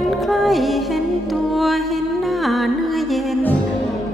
นใกล้เห็นตัวเห็นหน้าเนื้อเย็น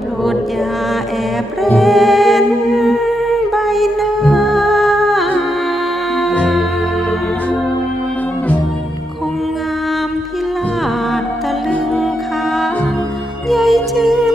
โปรดอย่าแอบเร้นใบหน้า คงงามพิลาดตะลึงค้างใหญ่จึง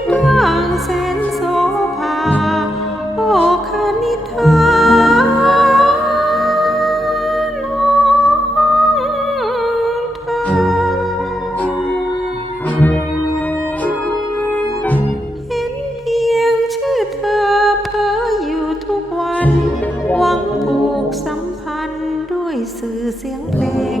สื่อเสียงเพลง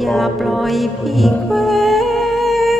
อย่าปล่อยพี่เคว้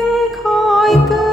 งคอยเกิ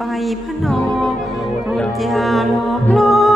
ไฟพนอโปรดอย่าหลอกล่อ